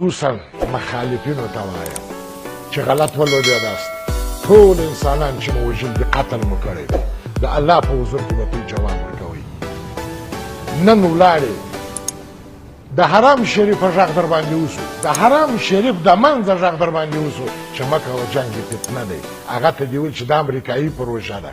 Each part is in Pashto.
خصوصا مخالفینو ته وایم چې غلط ولودیاست ټول انسانان چې مو وژل دي قتل مو کړی دی د الله په حضور کې به دوی جواب ورکوئ نن ولاړې د حرام شریف غږ در باندې وسو د حرام شریف د منځه غږ در باندې وسو چې او جنگ دې فتنه دی هغه ته دی ویل چې د امریکایي پروژه ده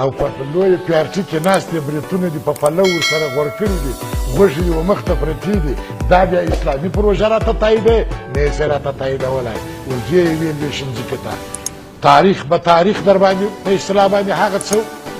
او په لوی پیارټي کې ناست دي بریتونه دي په پلو سره غور کړي دي غوښې دي مخ ته پرتې دي. دا بیا اسلامي پروژه راته تایید نه یې راته تاییدولای. ولجې یې ویل وی شنځکه ته. تاریخ به تاریخ در باندې په اصطلاح باندې هغه څه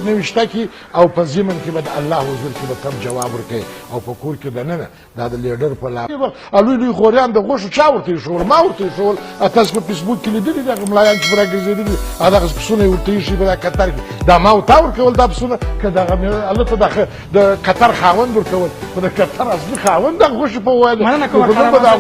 نوشته کی او په زمن کې به د الله حضور کې به تم جواب ورکړي او په کور کې دننه دا د لیډر په لار الوی لوی خوریان د غوښو چا ورته شول ما ورته شول تاسو په فیسبوک کې لیدلی دغه ملایان چې راګرځېدلي هغه پسونه ورته شي په قطر کې. دا ما تا ورکول دا پسونه که دغه الله ته دغه د قطر خاوند ورکول. په د قطر اصلي خاوند د غوښو په وایي مننه کوم دغه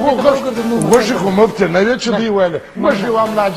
غوښو خو مفت نه وي چې دی ویل غوښو وام لا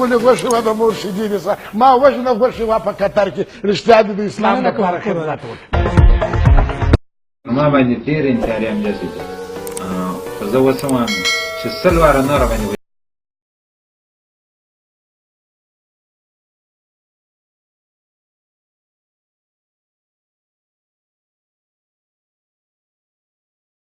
ولې غوښو د مرشدین سره ما وژنه غوښو وا په قطر کې رښتیا دي د اسلام لپاره خدمت وکړي ما باندې تیر انتحاري همداسې دي خو زه اوس هم چې سل واره نه راباندې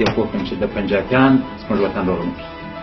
د پوه کړم چې د پنجابیان زموږ وطن ورغلم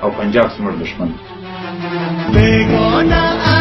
او پنجاب زموږ دشمن دی.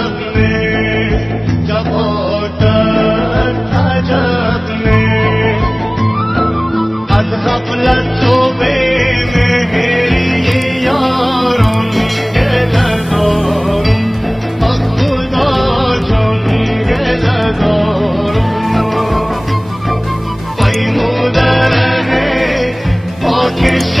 پاک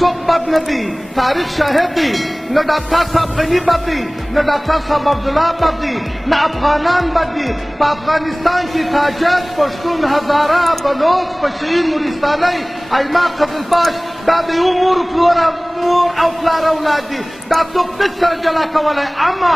هیڅوک بد نه دی تاریخ شاهد دی. نه ډاکټر صاحب غنی بد دی نه ډاکټر صاحب عبدالله بد دی نه افغانان بد دي په افغانستان کې تاجک پښتون هزاره بلوچ پشین نورستاني ایما قزلباش دا د یو مور پلور مور او پلار اولاد دي دا څوک نشي سره جلا کولی اما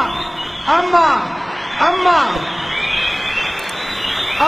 اما اما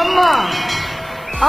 اما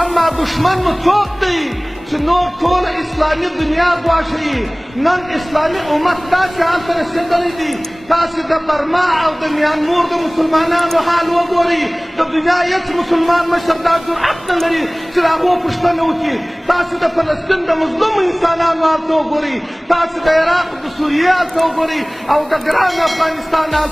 اما دشمن مو څوک دی چې نور ټول اسلامي دنیا ګواښي. نن اسلامي امت داسې حال ته رسېدلی دی تاسې د برما او د میانمور د مسلمانانو حال وګورئ. د دنیا هېڅ مسلمان مشر دا جرأت نه لري چې د هغو پوښتنه وکړي. تاسې د فلسطین د مظلومو انسانانو حال ته وګورئ. تاسې د عراق د سوریې حال ته وګورئ. او د ګران افغانستان حال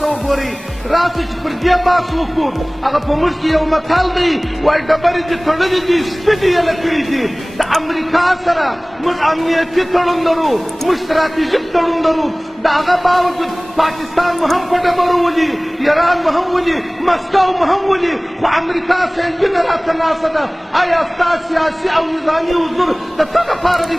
ته وګورئ. راسئ چې پر دې بحث وکړو. هغه په موږ کې یو متل دی وایي ډبرې دې تړلې دي سپي دې یله کړي دي. د امریکا سره موږ امنیتي تړون لرو موږ ستراتیژیک تړون لرو د هغه باوجود پاکستان مو هم په ډبرو ولي ایران مو هم ولي مسکو مو هم ولي خو امریکا سنګینه راته ناسته ده آیا ستا سیاسي او نظامي حضور د څه دپاره دی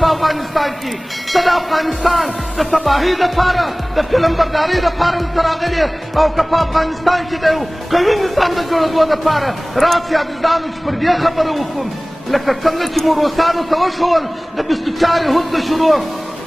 په افغانستان کې ته د افغانستان د تباهۍ دپاره د فلم بردارۍ دپاره دلته راغلې او که په افغانستان کې د یو قوي نظام د جوړېدو دپاره راسې عزیزانو چې پر دې خبره وکړو لکه څنګه چې مو روسانو ته وښول د بیستو چارې حد شروع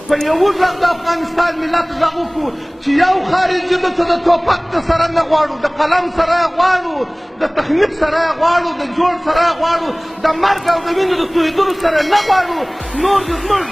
په یو غږ د افغانستان ملت غږ وکړو چې یو خارجي دلته د توپک د سره نه غواړو د قلم سره یې غواړو د تخنیک سره یې غواړو د جوړ سره یې غواړو د مرګ او د وینو د تویېدلو سره نه غواړو. نور دې زموږ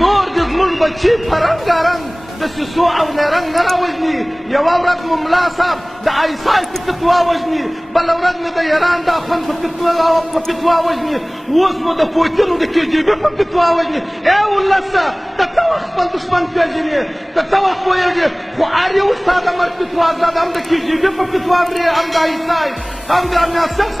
نور دې زموږ بچي په رنګارنګ د سیسو او نیرنګ نه راوژني یوه ورځ مو ملا صاحب د ایسای په فتوا وژني. بله ورځ مې د ایران د اخوند په فتوا وژني. اوس مو د پوتینو د کې جی بي په فتوا وژني. ای ولسه ته څه وخت خپل دښمن پېژنې ته څه وخت پوهېږې؟ خو هر یو ستا د مرګ فتوا ده هم د کې جی بي په فتوا مرې هم د ایسای هم د امنیاسکس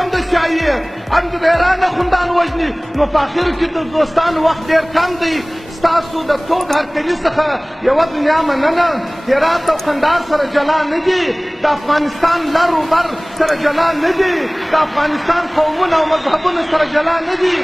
هم د سیایې هم د ایران اخوندان وژني. نو په آخر کې د دوستانو وخت ډېر کم دی ستاسو د تود هرکلي څخه یوه دنیا مننه. هرات او قندار سره جلا نه دي د افغانستان لر و بر سره جلا نه دي د افغانستان قومونه او مذهبونه سره جلا نه دي.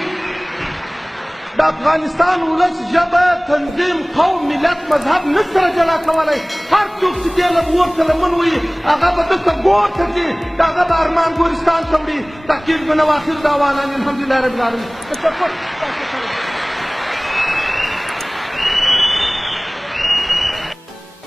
د افغانستان ولس ژبه تنظیم قوم ملت مذهب نه سره جلا کولی هر څوک چې دې له ورته لمن وي هغه به دلته ګور ته ځي د هغه به ارمان ګورستان ته وړي. تحقیق به نو آخر دعوانا ان الحمدلله رب العالمین. تشکر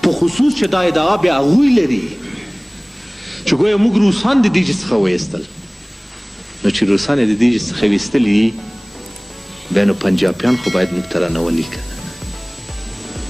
په خصوص چې دا ادعا بیا هغوی لري. چې ګویا موږ روسان د دې څخه وایستل. نو چې روسان د دې څخه ویستلي بیا نو پنجابیان خو باید موږ ته رانولي که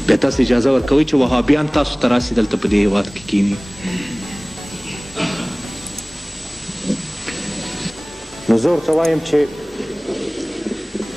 بیا تاسو اجازه ورکوئ چې وهابیان تاسو ته راسي دلته په دې هېواد کې کینی. نو زه ورته وایم چې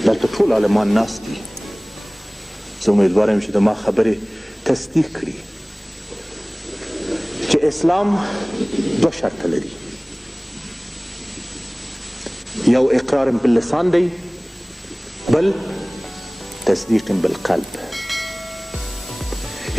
دلته ټول عالمان ناست دي. زه امیدوار یم چې د ما خبرې تصدیق کړي اسلام دو شرط لري. یو اقرار باللسان دی بل تصدیق بالقلب.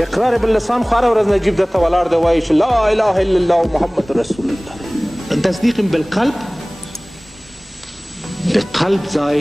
اقرار باللسان خو هره ورځ نجیب درته ولاړ دی وایي چې لا اله الا الله محمد رسول الله. تصدیق بالقلب د قلب ځای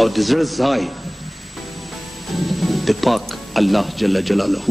او د زړه ځای د پاک الله جل جلاله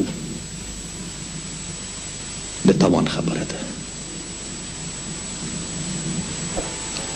توان خبره ده.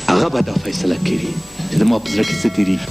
هغه به دا فیصله کړي چې د ما په زړه کې څه تېرېږي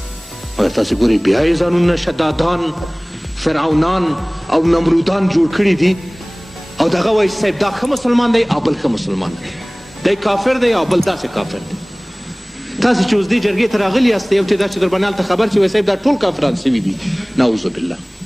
مګر تاسې ګورئ بیا یې ځانونه شدادان فرعونان او نمرودان جوړ کړي دي. او دغه وایي صاحب دا ښه مسلمان دی او بل ښه مسلمان دی. دی کافر دی او بل داسې کافر دی. تاسو چې اوس دې جرګې ته راغلي یاست یو چې دا چې در باندې خبر چې وایي صاحب دا ټول کافران سوي دي. نعوذ بالله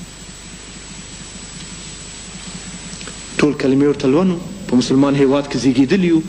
ټول کلمې ورته لولو په مسلمان هیواد کې زیږېدلي یو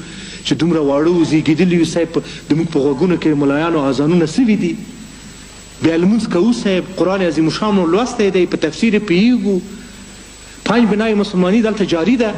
چې دومره واړه زیږېدلي یو صاحب. د موږ په غوږونو کې ملایانو اذانونه سوي دي. بیا لمونځ کوو صاحب قرآن عظیم شان مو لوستی دی په تفسیر پوهېږو پنج بنای مسلماني دلته جاري ده.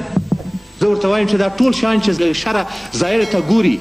زه ورته وایم چې دا ټول شیان چې شرع ظاهر ته ګوري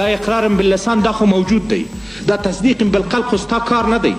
دا اقرار باللسان دا خو موجود دی. دا تصدیق بالقلب خو ستا کار نه دی.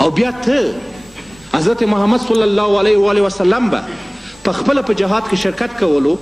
او بیا ته حضرت محمد صلی الله علیه و وسلم به په خپله په جهاد کې شرکت کولو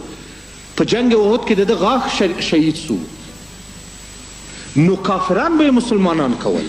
په جنگ احد کې د غاښ شهید سو. نو کافران به مسلمانان کول.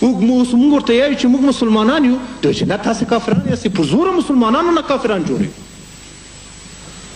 موږ ورته یایو چې موږ مسلمانان یو چې نه تاسې کافران یاستئ په زوره مسلمانانو نه کافران جوړوي.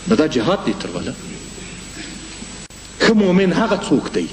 نو دا جهاد دی تر ښه مؤمن هغه څوک دی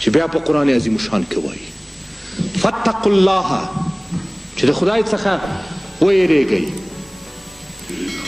چې بیا په قرآن عظیم شان کې وایي. فتقوا الله. چې د خدای څخه ویریږئ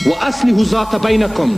واصلحوا ذات بینکم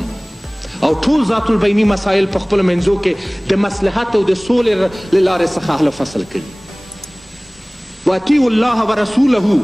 او ټول ذات البینی مسائل په خپل منځو کې د مصلحت او د سولې لارې څخه حل فصل کړي. واطیعوا الله ورسوله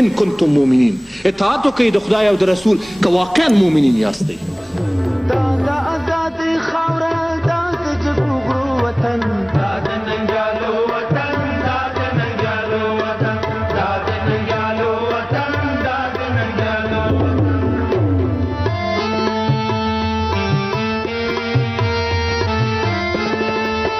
ان کنتم مؤمنین اطاعت وکړئ د خدای او د رسول که واقعا مؤمنین یاستئ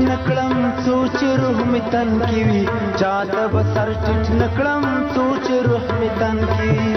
नकळम सूचरुहमि तन्किवि चातवसर्टिट् नकळं सोच रूह में तन की।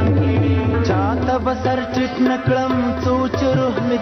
तन्किवि चातवसर्टिट् नकळं सूचरुहमि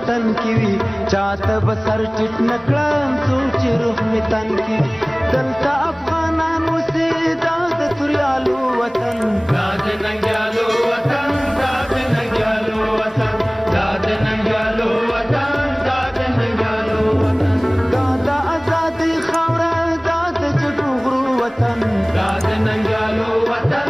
सोच रूह में तन की। दलता